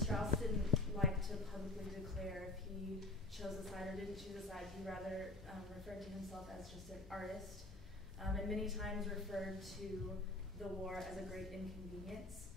Strauss didn't like to publicly declare if he chose a side or didn't choose a side. He rather um, referred to himself as just an artist, um, and many times referred to the war as a great inconvenience.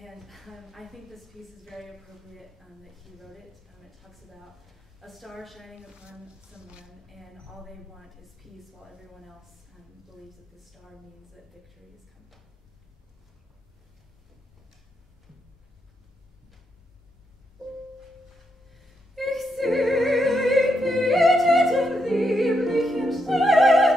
And um, I think this piece is very appropriate um, that he wrote it. Um, it talks about a star shining upon someone, and all they want is peace, while everyone else um, believes that this star means that victory is coming.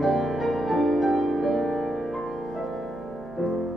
thank you.